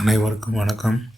அனைவருக்கும் வணக்கம்.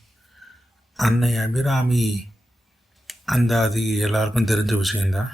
அன்னை அபிராமி அந்த அது எல்லாருக்கும் தெரிஞ்ச விஷயந்தான்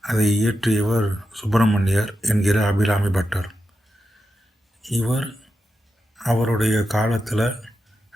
அதை இயற்றியவர் சுப்பிரமணியர் என்கிற அபிராமி பட்டர். இவர் அவருடைய காலத்தில்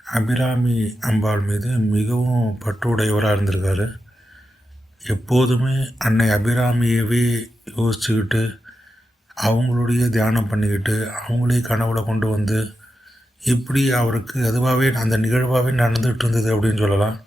அபிராமி அம்பாள் மீது மிகவும் பற்றுடையவராக இருந்திருக்காரு. எப்போதுமே அன்னை அபிராமியவே யோசிச்சுக்கிட்டு அவங்களுடைய தியானம் பண்ணிக்கிட்டு அவங்களே கனவுல கொண்டு வந்து இப்படி அவருக்கு அதுவாகவே அந்த நிகழ்வாகவே நடந்துகிட்டு இருந்தது அப்படின்னு சொல்லலாம்.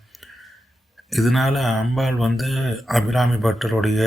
இதனால் அம்பாள் வந்து அபிராமி பட்டருடைய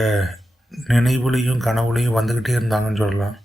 நினைவுலையும் கனவுலையும் வந்துக்கிட்டே இருந்தாங்கன்னு சொல்லலாம்.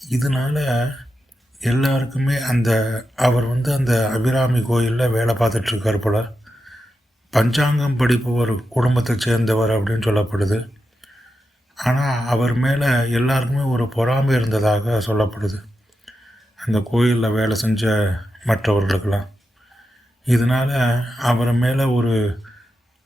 இதனால் எல்லாருக்குமே அந்த அவர் வந்து அந்த அபிராமி கோயிலில் வேலை பார்த்துட்ருக்கார் போல். பஞ்சாங்கம் படிப்பவர் குடும்பத்தை சேர்ந்தவர் அப்படின்னு சொல்லப்படுது. ஆனால் அவர் மேலே எல்லாருக்குமே ஒரு பொறாமை இருந்ததாக சொல்லப்படுது. அந்த கோயிலில் வேலை செஞ்ச மற்றவர்களுக்கெல்லாம். இதனால் அவர் மேலே ஒரு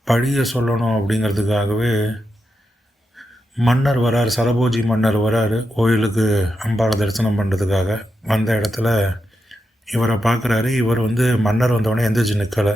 பழியை சொல்லணும் அப்படிங்கிறதுக்காகவே மன்னர் வரார் சரபோஜி மன்னர் வராரு கோயிலுக்கு அம்பாளை தரிசனம் பண்ணுறதுக்காக வந்த இடத்துல இவரை பார்க்குறாரு இவர் வந்து மன்னர் வந்தவொடனே எந்திரிச்சு நிற்கலை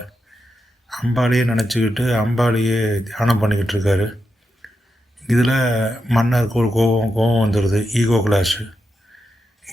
அம்பாளையே நினச்சிக்கிட்டு அம்பாளையே தியானம் பண்ணிக்கிட்டு இருக்காரு. இதில் மன்னருக்கு ஒரு கோபம் கோபம் வந்துடுது ஈகோ கிளாஷு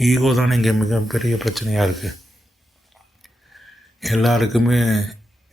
ஈகோ தானே இங்கே மிகப்பெரிய பிரச்சனையாக இருக்குது எல்லாருக்குமே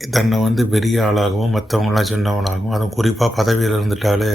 தன்னை வந்து பெரிய ஆளாகவும் மற்றவங்களாம் சின்னவனாகவும் அதுவும் குறிப்பாக பதவியில் இருந்துட்டாலே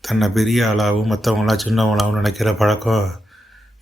தன்னை பெரிய ஆளாகவும் மற்றவங்களாம் சின்னவனாகவும் நினைக்கிற பழக்கம்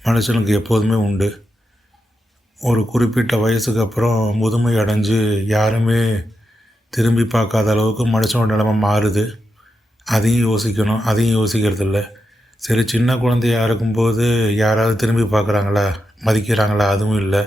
மனுஷனுக்கு எப்போதுமே உண்டு. ஒரு குறிப்பிட்ட வயசுக்கு அப்புறம் முதுமை அடைஞ்சு யாருமே திரும்பி பார்க்காத அளவுக்கு மனுஷனோட நிலமை மாறுது. அதையும் யோசிக்கணும் அதையும் யோசிக்கிறதில்ல. சரி சின்ன குழந்தையாக இருக்கும்போது யாராவது திரும்பி பார்க்குறாங்களா? மதிக்கிறாங்களா? அதுவும் இல்லை.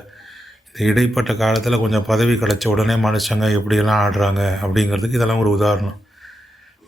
இந்த இடைப்பட்ட காலத்தில் கொஞ்சம் பதவி கிடச்ச உடனே மனுஷங்க எப்படியெல்லாம் ஆடுறாங்க அப்படிங்கிறதுக்கு இதெல்லாம் ஒரு உதாரணம்.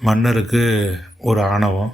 மன்னருக்கு ஒரு ஆணவம்.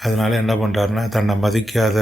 அதனால் என்ன பண்ணுறாருன்னா தன்னை மதிக்காத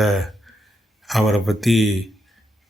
அவரை பற்றி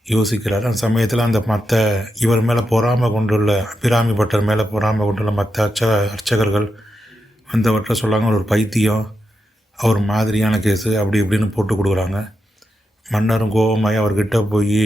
யோசிக்கிறார். அந்த சமயத்தில் அந்த மற்ற இவர் மேலே பொறாமை கொண்டுள்ள அபிராமி பட்டர் மேலே பொறாமை கொண்டுள்ள மற்ற அர்ச்ச அர்ச்சகர்கள் வந்தவற்றை சொல்லாங்க ஒரு பைத்தியம். அவர் மாதிரியான கேஸு அப்படி இப்படின்னு போட்டு கொடுக்குறாங்க. மன்னரும் கோபமாகி அவர்கிட்ட போய்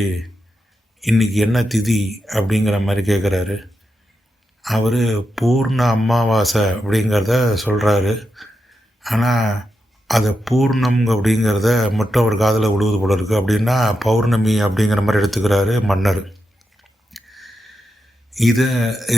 இன்றைக்கி என்ன திதி? அப்படிங்கிற மாதிரி கேட்குறாரு அவர் பூர்ண அமாவாசை அப்படிங்கிறத சொல்கிறாரு ஆனால் அதை பூர்ணம் அப்படிங்கிறத மட்டும் அவர் காதில் உழுவது போல இருக்குது அப்படின்னா பௌர்ணமி அப்படிங்கிற மாதிரி எடுத்துக்கிறாரு மன்னர். இதை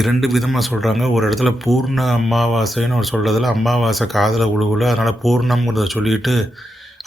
ரெண்டு விதமாக சொல்கிறாங்க ஒரு இடத்துல பூர்ண அமாவாசைன்னு அவர் சொல்கிறதுல அமாவாசை காதில் உழுகுல அதனால் பூர்ணம்ங்கிறத சொல்லிட்டு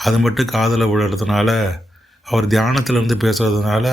அது மட்டும் காதில் விழுறதுனால அவர் தியானத்தில் இருந்து பேசுகிறதுனால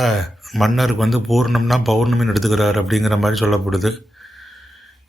மன்னருக்கு வந்து பூர்ணம்னா பௌர்ணமின்னு எடுத்துக்கிறார் அப்படிங்கிற மாதிரி சொல்லப்படுது.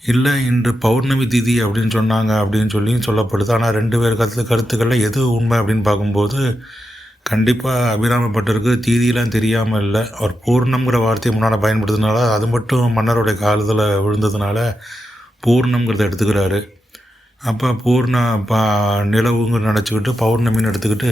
இல்லை இன்று பௌர்ணமி திதி அப்படின்னு சொன்னாங்க அப்படின்னு சொல்லியும் சொல்லப்படுது. ஆனால் ரெண்டு பேர் கருத்து கருத்துக்களில் எது உண்மை அப்படின்னு பார்க்கும்போது கண்டிப்பாக அபிராமப்பட்டிருக்கு. தீதியெலாம் தெரியாமல் இல்லை. அவர் பூர்ணம்ங்கிற வார்த்தையை முன்னால் பயன்படுத்தினால அது மட்டும் மன்னருடைய காலத்தில் விழுந்ததுனால பூர்ணம்ங்கிறத எடுத்துக்கிறாரு. அப்போ பூர்ண பா நிலவுங்கிற நினச்சிக்கிட்டு பௌர்ணமின்னு எடுத்துக்கிட்டு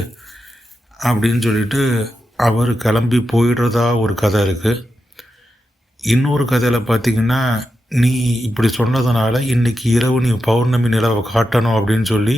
அப்படின்னு சொல்லிட்டு அவர் கிளம்பி போயிடுறதா ஒரு கதை இருக்குது இன்னொரு கதையில் பார்த்திங்கன்னா நீ இப்படி சொன்னதுனால இன்றைக்கி இரவு நீ பௌர்ணமி நிலவை காட்டணும் அப்படின்னு சொல்லி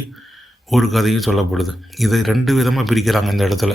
ஒரு கதையும் சொல்லப்படுது. இதை ரெண்டு விதமாக பிரிக்கிறாங்க இந்த இடத்துல.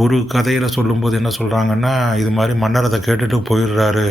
ஒரு கதையில் சொல்லும்போது என்ன சொல்கிறாங்கன்னா இது மாதிரி மன்னர் அதை கேட்டுட்டு போயிடுறாரு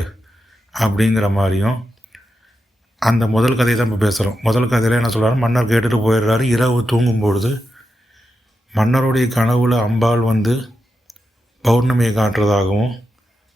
அப்படிங்கிற மாதிரியும் அந்த முதல் கதையை தான் இப்போ பேசுகிறோம் முதல் கதையில் என்ன சொல்கிறாரு மன்னர் கேட்டுட்டு போயிடுறாரு. இரவு தூங்கும்பொழுது மன்னருடைய கனவுல அம்பாள் வந்து பௌர்ணமியை காட்டுறதாகவும்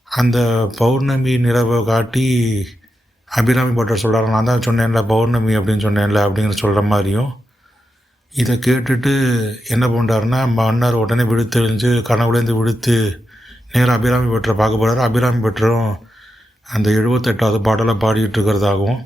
அந்த பௌர்ணமி நிலவை காட்டி அபிராமி பட்டர் சொல்கிறாங்க நான் தான் சொன்னேன்ல பௌர்ணமி அப்படின்னு சொன்னேன்ல அப்படிங்கிற சொல்கிற மாதிரியும் இதை கேட்டுட்டு என்ன பண்ணுறாருன்னா மன்னர் உடனே விழுத்தெழிஞ்சு கனவுலேருந்து விடுத்து நேராக அபிராமி பெற்ற பார்க்க போகிறாரு அபிராமி பெற்றரும் அந்த எழுபத்தெட்டாவது பாடலை பாடிட்டு இருக்கிறதாகவும்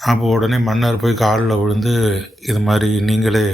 அப்போ உடனே மன்னர் போய் காலில் விழுந்து இது மாதிரி நீங்களே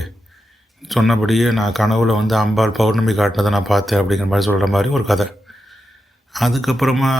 சொன்னபடியே நான் கனவுல வந்து அம்பாள் பௌர்ணமி காட்டினதை நான் பார்த்தேன் அப்படிங்கிற மாதிரி சொல்கிற மாதிரி ஒரு கதை. அதுக்கப்புறமா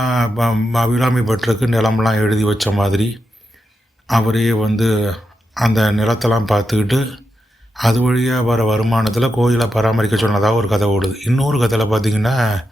அபிராமி பெற்றருக்கு நிலமெல்லாம் எழுதி வச்ச மாதிரி அவரே வந்து அந்த நிலத்தெல்லாம் பார்த்துக்கிட்டு அது வழியாக வர வருமானத்தில் கோயிலை பராமரிக்க சொன்னதாக ஒரு கதை ஓடுது. இன்னொரு கதையில் பார்த்திங்கன்னா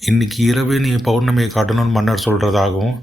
இன்றைக்கி இரவே நீ பௌர்ணமியை காட்டணும்னு மன்னர் சொல்கிறதாகவும்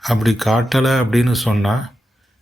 அப்படி காட்டலை அப்படின்னு சொன்னால்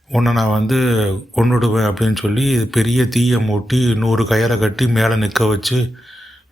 உன்னை நான் வந்து கொண்டுடுவேன் அப்படின்னு சொல்லி பெரிய தீயை மூட்டி நூறு கயரை கட்டி மேலே நிற்க வச்சு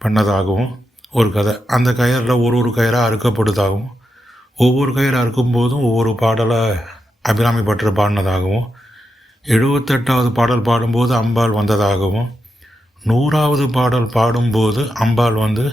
பண்ணதாகவும் ஒரு கதை. அந்த கயரில் ஒரு ஒரு கயிறாக அறுக்கப்படுதாகவும் ஒவ்வொரு கயிறு அறுக்கும்போதும் ஒவ்வொரு பாடலை அபிராமி பற்று பாடினதாகவும் எழுபத்தெட்டாவது பாடல் பாடும்போது அம்பாள் வந்ததாகவும் நூறாவது பாடல் பாடும்போது அம்பாள் வந்து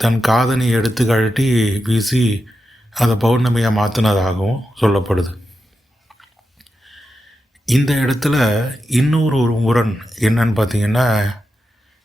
தன் காதனை எடுத்து கழட்டி வீசி அதை பௌர்ணமியாக மாற்றினதாகவும் சொல்லப்படுது. இந்த இடத்துல இன்னொரு ஒரு முரண் என்னன்னு பார்த்தீங்கன்னா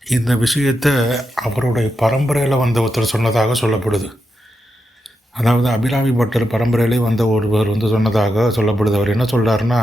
இந்த விஷயத்தை அவருடைய பரம்பரையில் வந்த ஒருத்தர் சொன்னதாக சொல்லப்படுது. அதாவது அபிராமி பட்டர் பரம்பரையிலே வந்த ஒருவர் வந்து சொன்னதாக சொல்லப்படுது. அவர் என்ன சொல்கிறாருன்னா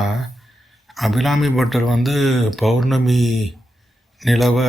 அபிராமி பட்டர் வந்து பௌர்ணமி நிலவை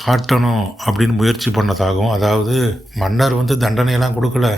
காட்டணும் அப்படின்னு முயற்சி பண்ணதாகவும் அதாவது மன்னர் வந்து தண்டனையெல்லாம் கொடுக்கல.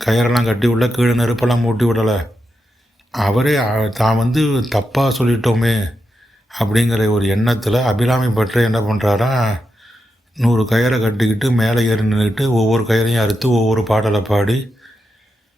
கயரெல்லாம் கட்டி உள்ள கீழே நெருப்பெல்லாம் மூட்டி விடலை. அவரே தான் வந்து தப்பாக சொல்லிட்டோமே அப்படிங்கிற ஒரு எண்ணத்தில் அபிராமி பட்டர் என்ன பண்ணுறாரா நூறு கயிறை கட்டிக்கிட்டு மேலே ஏறி நின்றுக்கிட்டு ஒவ்வொரு கயரையும் அறுத்து ஒவ்வொரு பாடலை பாடி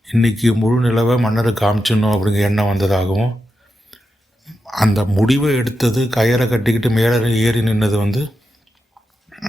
இன்றைக்கி முழு நிலவை மன்னருக்கு காமிச்சிடணும் அப்படிங்கிற எண்ணம் வந்ததாகவும் அந்த முடிவை எடுத்தது கயரை கட்டிக்கிட்டு மேலே ஏறி நின்னது வந்து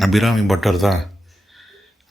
அபிராமி பட்டர் தான்.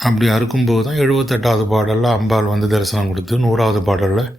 அப்படி அறுக்கும்போது தான் எழுபத்தெட்டாவது பாடலில் அம்பாள் வந்து தரிசனம் கொடுத்து நூறாவது பாடலில்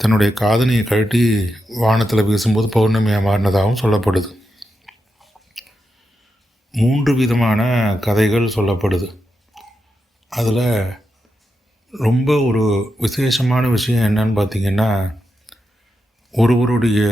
தன்னுடைய காதணியை கழட்டி வானத்தில் வீசும்போது பௌர்ணமியாக மாறினதாகவும் சொல்லப்படுது. மூன்று விதமான கதைகள் சொல்லப்படுது. அதில் ரொம்ப ஒரு விசேஷமான விஷயம் என்னன்னு பார்த்தீங்கன்னா ஒருவருடைய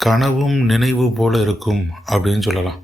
கனவும் நினைவு போல இருக்கும் அப்படின்னு சொல்லலாம்.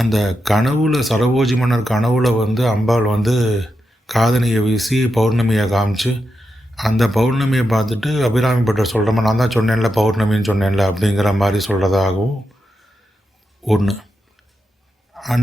அந்த கனவுல சரபோஜி மன்னர் கனவுல வந்து அம்பாள் வந்து காதணியை வீசி பௌர்ணமியை காமிச்சு அந்த பௌர்ணமியை பார்த்துட்டு அபிராமி பட்டர் சொல்கிற மாதிரி நான் தான் சொன்னேன்ல பௌர்ணமின்னு சொன்னேன்ல அப்படிங்கிற மாதிரி சொல்கிறதாகவும் ஒன்று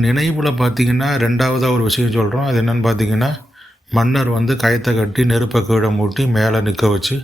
நினைவில் பார்த்தீங்கன்னா ரெண்டாவதாக ஒரு விஷயம் சொல்கிறோம் அது என்னென்னு பார்த்தீங்கன்னா மன்னர் வந்து கயத்தை கட்டி நெருப்பை கீழே மூட்டி மேலே நிற்க வச்சு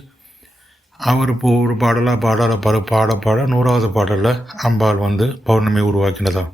அவர் இப்போ ஒரு பாடலாக பாடலை பாட பாட பாட நூறாவது பாடலில் அம்பாள் வந்து பௌர்ணமி உருவாக்கினதா?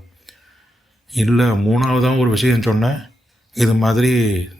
இல்லை மூணாவதாக ஒரு விஷயம் சொன்னேன். இது மாதிரி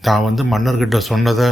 தான் வந்து மன்னர்கிட்ட சொன்னதை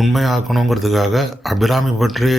உண்மையாக்கணுங்கிறதுக்காக அபிராமி பற்றி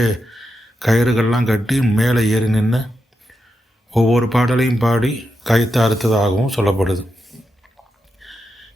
கயிறுகள்லாம் கட்டி மேலே ஏறி நின்று ஒவ்வொரு பாடலையும் பாடி கயத்தை அறுத்ததாகவும் சொல்லப்படுது.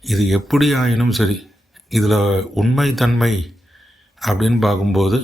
இது எப்படி ஆயினும் சரி இதில் உண்மைத்தன்மை அப்படின்னு பார்க்கும்போது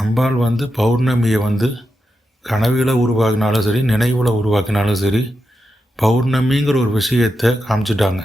அம்பாள் வந்து பௌர்ணமியை வந்து கனவில் உருவாக்கினாலும் சரி நினைவில் உருவாக்கினாலும் சரி பௌர்ணமிங்கிற ஒரு விஷயத்தை காமிச்சிட்டாங்க.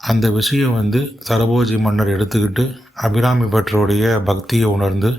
அந்த விஷயம் வந்து சரபோஜி மன்னர் எடுத்துக்கிட்டு அபிராமி பற்றருடைய பக்தியை உணர்ந்து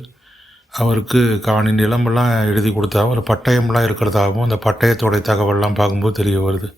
அவருக்கு காணி நிலமெல்லாம் எழுதி கொடுத்தாவும் ஒரு பட்டயம்லாம் இருக்கிறதாகவும் அந்த பட்டயத்தோடைய தகவல்லாம் பார்க்கும்போது தெரிய வருது.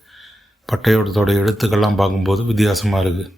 பட்டயத்தோட எழுத்துக்கள்லாம் பார்க்கும்போது வித்தியாசமாக இருக்குது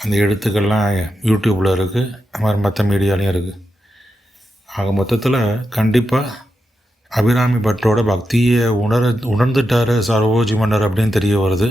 அந்த எழுத்துக்கள்லாம் யூடியூப்பில் இருக்குது அது மாதிரி மற்ற மீடியாலையும் இருக்குது ஆக மொத்தத்தில் கண்டிப்பாக அபிராமி பட்டோட பக்தியை உணர உணர்ந்துட்டார் சரோஜி மன்னர் அப்படின்னு தெரிய வருது.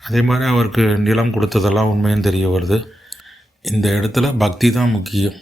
அதே மாதிரி அவருக்கு நிலம் கொடுத்ததெல்லாம் உண்மையும் தெரிய வருது. இந்த இடத்துல பக்தி தான் முக்கியம்.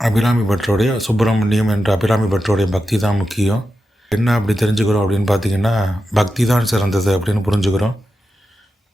அபிராமி பட்டருடைய சுப்பிரமணியம் என்ற அபிராமி பட்டருடைய பக்தி தான் முக்கியம். என்ன அப்படி தெரிஞ்சுக்கிறோம் அப்படின்னு பார்த்தீங்கன்னா பக்தி தான் சிறந்தது அப்படின்னு புரிஞ்சுக்கிறோம்.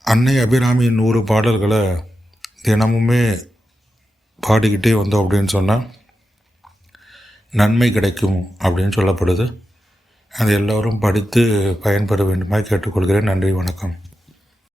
அன்னை அபிராமி நூறு பாடல்களை தினமுமே பாடிக்கிட்டே வந்தோம் அப்படின்னு சொன்னால் நன்மை கிடைக்கும் அப்படின்னு சொல்லப்படுது. அதை எல்லோரும் படித்து பயன்பெற வேண்டுமாய் கேட்டுக்கொள்கிறேன். நன்றி வணக்கம்.